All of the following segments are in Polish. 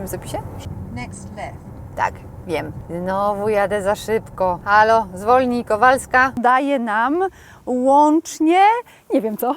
jesteśmy w zapisie? Next left. Tak, wiem. Znowu jadę za szybko. Halo, zwolnij, Kowalska. Daje nam łącznie, nie wiem co.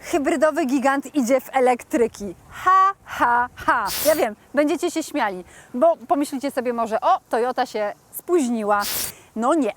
Hybrydowy gigant idzie w elektryki. Ha, ha, ha. Ja wiem, będziecie się śmiali, bo pomyślicie sobie może, o, Toyota się spóźniła. No nie.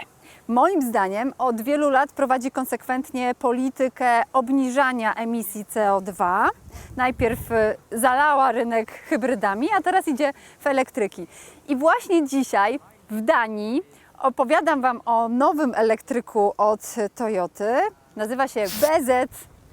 Moim zdaniem od wielu lat prowadzi konsekwentnie politykę obniżania emisji CO2. Najpierw y, zalała rynek hybrydami, a teraz idzie w elektryki. I właśnie dzisiaj w Danii opowiadam Wam o nowym elektryku od Toyoty. Nazywa się BZ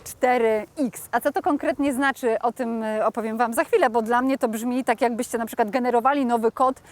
4X. A co to konkretnie znaczy, o tym y, opowiem Wam za chwilę, bo dla mnie to brzmi tak, jakbyście na przykład generowali nowy kod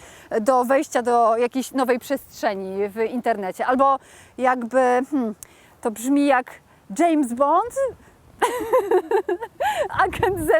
do wejścia do jakiejś nowej przestrzeni w internecie. Albo jakby hmm, to brzmi jak James Bond. Agent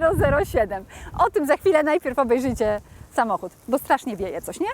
007. O tym za chwilę najpierw obejrzyjcie samochód, bo strasznie wieje coś, nie?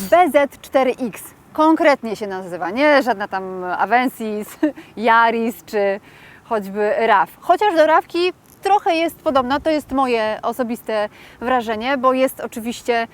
BZ4X. Konkretnie się nazywa, nie żadna tam Avensis, Yaris czy choćby RAV. Chociaż do RAWki trochę jest podobna, to jest moje osobiste wrażenie, bo jest oczywiście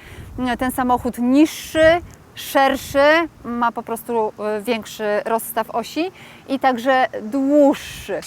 ten samochód niższy, szerszy, ma po prostu y, większy rozstaw osi i także dłuższy.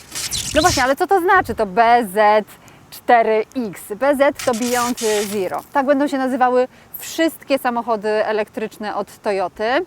No właśnie, ale co to znaczy to BZ? 4X. BZ to Beyond Zero. Tak będą się nazywały wszystkie samochody elektryczne od Toyoty.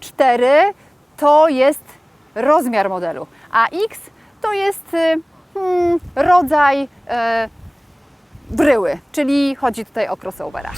4 to jest rozmiar modelu, a X to jest y, hmm, rodzaj e, bryły, czyli chodzi tutaj o crossovera.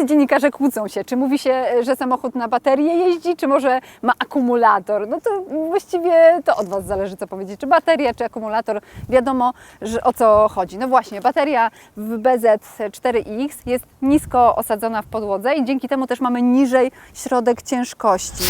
Wszyscy dziennikarze kłócą się, czy mówi się, że samochód na baterię jeździ, czy może ma akumulator. No to właściwie to od Was zależy, co powiedzieć, czy bateria, czy akumulator. Wiadomo, że o co chodzi. No właśnie, bateria w BZ4X jest nisko osadzona w podłodze i dzięki temu też mamy niżej środek ciężkości.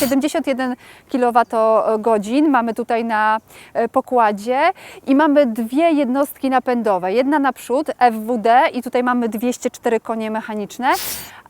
71 kWh mamy tutaj na e, pokładzie i mamy dwie jednostki napędowe. Jedna naprzód FWD i tutaj mamy 204 konie mechaniczne.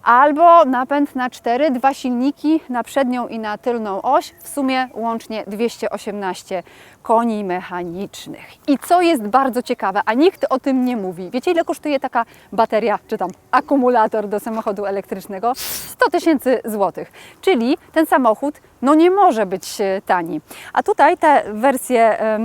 Albo napęd na 4, dwa silniki na przednią i na tylną oś, w sumie łącznie 218 koni mechanicznych. I co jest bardzo ciekawe, a nikt o tym nie mówi. Wiecie ile kosztuje taka bateria, czy tam akumulator do samochodu elektrycznego? 100 tysięcy złotych. Czyli ten samochód no nie może być e, tani. A tutaj te wersje e,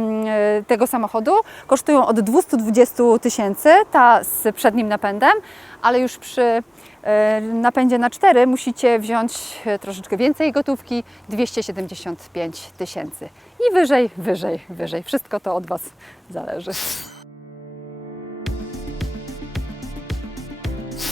tego samochodu kosztują od 220 tysięcy, ta z przednim napędem, ale już przy e, napędzie na 4 musicie wziąć troszeczkę więcej gotówki 275 tysięcy. I wyżej, wyżej, wyżej. Wszystko to od Was zależy.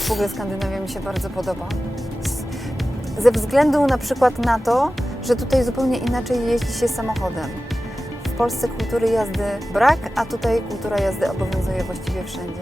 W ogóle Skandynawia mi się bardzo podoba. Ze względu na przykład na to, że tutaj zupełnie inaczej jeździ się samochodem. W Polsce kultury jazdy brak, a tutaj kultura jazdy obowiązuje właściwie wszędzie.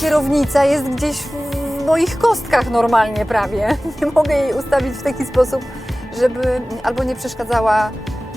Kierownica jest gdzieś w moich kostkach normalnie prawie. Nie mogę jej ustawić w taki sposób, żeby albo nie przeszkadzała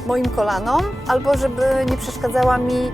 moim kolanom, albo żeby nie przeszkadzała mi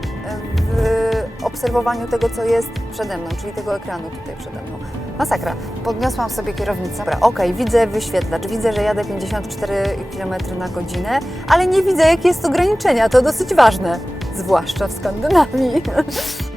w obserwowaniu tego, co jest przede mną, czyli tego ekranu tutaj przede mną. Masakra. Podniosłam sobie kierownicę. Dobra, okej, widzę wyświetlacz, widzę, że jadę 54 km na godzinę, ale nie widzę, jakie jest ograniczenia. To dosyć ważne, zwłaszcza w Skandynawii.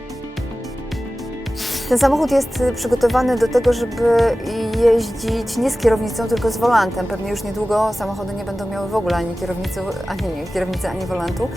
Ten samochód jest y, przygotowany do tego, żeby jeździć nie z kierownicą, tylko z wolantem. Pewnie już niedługo samochody nie będą miały w ogóle ani kierownicy, ani kierownicy, ani wolantu.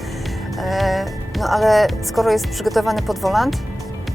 E, No ale skoro jest przygotowany pod wolant,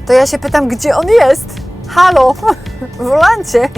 to ja się pytam, gdzie on jest? Halo, w wolancie.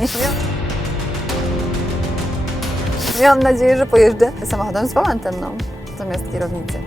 Miałam nadzieję, że pojeżdżę samochodem z wolantem, no, zamiast kierownicy.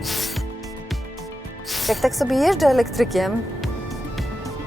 Jak tak sobie jeżdżę elektrykiem,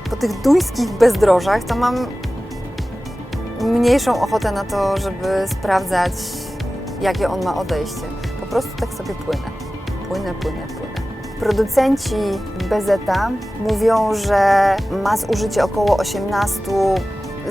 po tych duńskich bezdrożach, to mam mniejszą ochotę na to, żeby sprawdzać, jakie on ma odejście. Po prostu tak sobie płynę. Płynę, płynę, płynę. Producenci Bezeta mówią, że ma zużycie około 18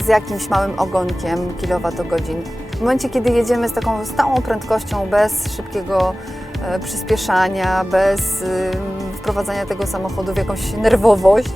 z jakimś małym ogonkiem kilowatogodzin. W momencie, kiedy jedziemy z taką stałą prędkością, bez szybkiego e, przyspieszania, bez y, wprowadzania tego samochodu w jakąś nerwowość,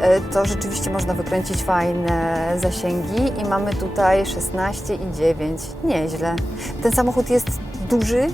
e, to rzeczywiście można wykręcić fajne zasięgi i mamy tutaj 16 i 9. Nieźle. Ten samochód jest duży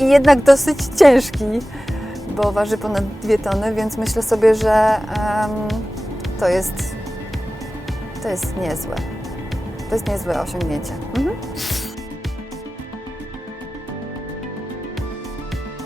i jednak dosyć ciężki, bo waży ponad 2 tony, więc myślę sobie, że em, to jest to jest niezłe. To jest niezłe osiągnięcie. Mhm.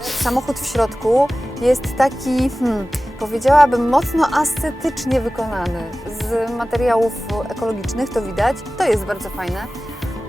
Samochód w środku jest taki, hmm, powiedziałabym, mocno ascetycznie wykonany. Z materiałów ekologicznych to widać. To jest bardzo fajne,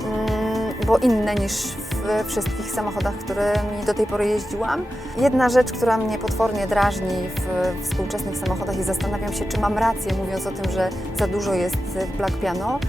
mm, bo inne niż w wszystkich samochodach, którymi do tej pory jeździłam. Jedna rzecz, która mnie potwornie drażni w współczesnych samochodach i zastanawiam się, czy mam rację, mówiąc o tym, że za dużo jest black piano,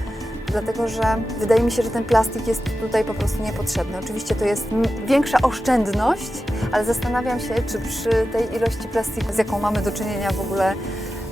dlatego że wydaje mi się, że ten plastik jest tutaj po prostu niepotrzebny. Oczywiście to jest większa oszczędność, ale zastanawiam się, czy przy tej ilości plastiku, z jaką mamy do czynienia w ogóle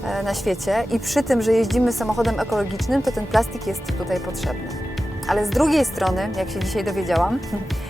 e, na świecie i przy tym, że jeździmy samochodem ekologicznym, to ten plastik jest tutaj potrzebny. Ale z drugiej strony, jak się dzisiaj dowiedziałam,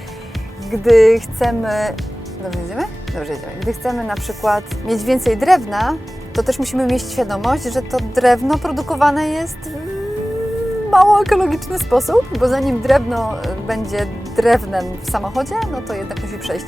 gdy chcemy. Dobrze jedziemy? Dobrze jedziemy. Gdy chcemy na przykład mieć więcej drewna, to też musimy mieć świadomość, że to drewno produkowane jest w mało ekologiczny sposób, bo zanim drewno e, będzie drewnem w samochodzie, no to jednak musi przejść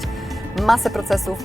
masę procesów,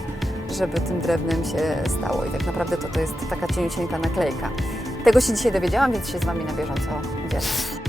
żeby tym drewnem się stało. I tak naprawdę to, to jest taka cieniusieńka naklejka. Tego się dzisiaj dowiedziałam, więc się z Wami na bieżąco dzielę.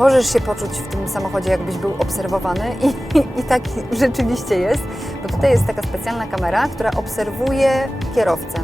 Możesz się poczuć w tym samochodzie, jakbyś był obserwowany i, i tak rzeczywiście jest, bo tutaj jest taka specjalna kamera, która obserwuje kierowcę.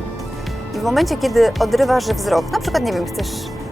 I w momencie, kiedy odrywasz wzrok, na przykład, nie wiem, chcesz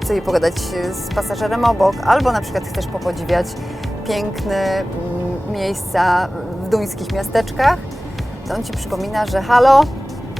sobie pogadać z pasażerem obok, albo na przykład chcesz popodziwiać piękne mm, miejsca w duńskich miasteczkach, to on Ci przypomina, że halo,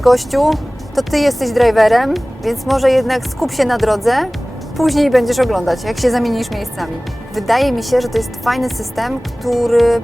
gościu, to Ty jesteś driverem, więc może jednak skup się na drodze, później będziesz oglądać, jak się zamienisz miejscami. Wydaje mi się, że to jest fajny system, który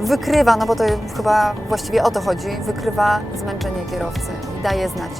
wykrywa, no bo to chyba właściwie o to chodzi, wykrywa zmęczenie kierowcy i daje znać.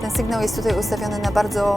Ten sygnał jest tutaj ustawiony na bardzo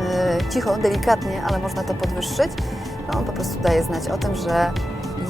e, cicho, delikatnie, ale można to podwyższyć. No, on po prostu daje znać o tym, że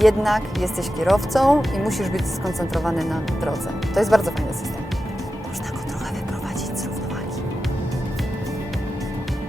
jednak jesteś kierowcą i musisz być skoncentrowany na drodze. To jest bardzo fajny system.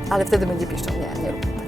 Ale wtedy będzie piszczał. Nie, nie rób tego.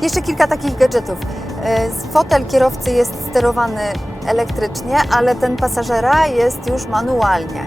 Jeszcze kilka takich gadżetów. E, Fotel kierowcy jest sterowany elektrycznie, ale ten pasażera jest już manualnie.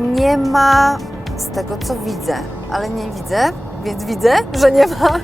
Nie ma, z tego co widzę, ale nie widzę, więc widzę, że nie ma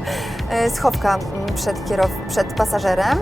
e, schowka mm, przed, kierow- przed pasażerem.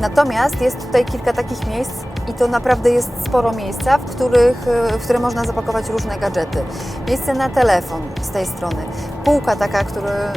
Natomiast jest tutaj kilka takich miejsc i to naprawdę jest sporo miejsca, w, których, e, w które można zapakować różne gadżety. Miejsce na telefon z tej strony, półka taka, który, e,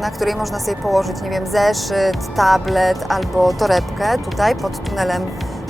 na której można sobie położyć, nie wiem, zeszyt, tablet albo torebkę tutaj pod tunelem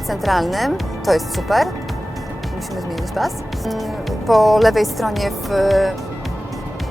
centralnym. To jest super. Musimy zmienić pas. Mm, Po lewej stronie w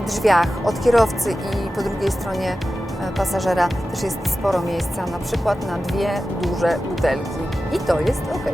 drzwiach od kierowcy i po drugiej stronie pasażera też jest sporo miejsca, na przykład na dwie duże butelki. I to jest ok.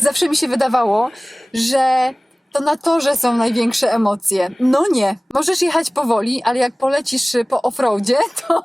Zawsze mi się wydawało, że to na torze są największe emocje. No nie. Możesz jechać powoli, ale jak polecisz po offroadzie, to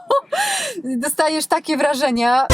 dostajesz takie wrażenia.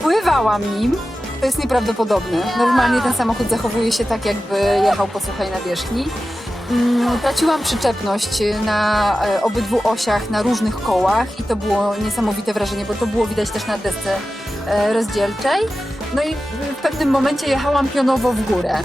Pływałam nim. To jest nieprawdopodobne. Normalnie ten samochód zachowuje się tak, jakby jechał po suchej nawierzchni. Mm, Traciłam przyczepność na e, obydwu osiach, na różnych kołach i to było niesamowite wrażenie, bo to było widać też na desce rozdzielczej. No i w pewnym momencie jechałam pionowo w górę.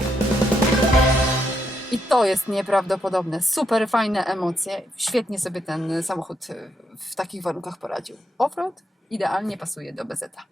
I to jest nieprawdopodobne. Super fajne emocje. Świetnie sobie ten samochód e, w takich warunkach poradził. Offroad idealnie pasuje do bezeta.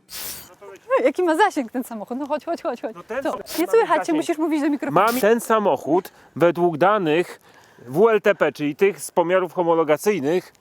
Jaki ma zasięg ten samochód? No chodź, chodź, chodź. chodź. No ten Co? samochód Nie ma słychać cię, zasięg. musisz mówić do mikrofonu. Mam ten samochód według danych WLTP, czyli tych z pomiarów homologacyjnych,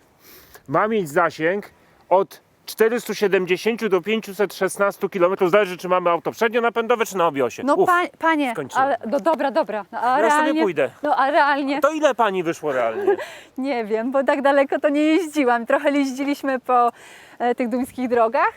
ma mieć zasięg od 470 do 516 km. Zależy, czy mamy auto przednionapędowe, czy na obiosie. No Uf, pa, panie, skończyłem. ale no dobra, dobra. No, a Ja sobie realnie, pójdę. No a realnie To ile pani wyszło realnie? nie wiem, bo tak daleko to nie jeździłam. Trochę jeździliśmy po e, tych duńskich drogach.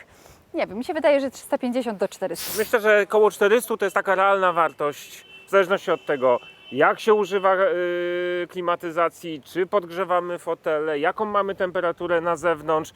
Nie wiem, mi się wydaje, że 350 do 400. Myślę, że około 400 to jest taka realna wartość, w zależności od tego, jak się używa yy, klimatyzacji, czy podgrzewamy fotele, jaką mamy temperaturę na zewnątrz,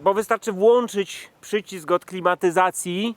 bo wystarczy włączyć przycisk od klimatyzacji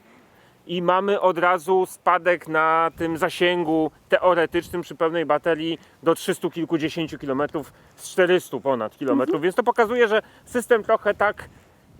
i mamy od razu spadek na tym zasięgu teoretycznym przy pełnej baterii do 300 kilkudziesięciu kilometrów z 400 ponad kilometrów, więc to pokazuje, że system trochę tak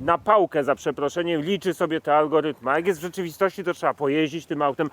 na pałkę za przeproszeniem liczy sobie te algorytmy. A jak jest w rzeczywistości, to trzeba pojeździć tym autem.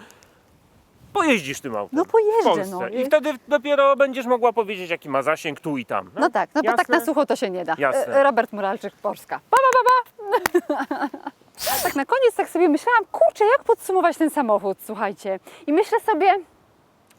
Pojeździsz tym autem. No pojeżdżę, w Polsce. no. I wtedy dopiero będziesz mogła powiedzieć, jaki ma zasięg tu i tam. No tak, no bo tak Jasne? na sucho to się nie da. Jasne. E, Robert Muralczyk, Polska. Pa, pa, pa, pa. tak na koniec tak sobie myślałam, kurczę, jak podsumować ten samochód, słuchajcie. I myślę sobie,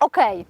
okej,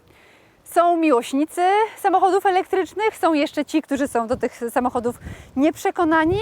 są miłośnicy samochodów elektrycznych, są jeszcze ci, którzy są do tych samochodów nieprzekonani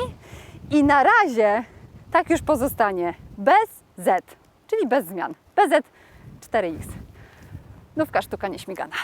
i na razie tak już pozostanie bez Z, czyli bez zmian. BZ 4X. Nówka sztuka nieśmigana.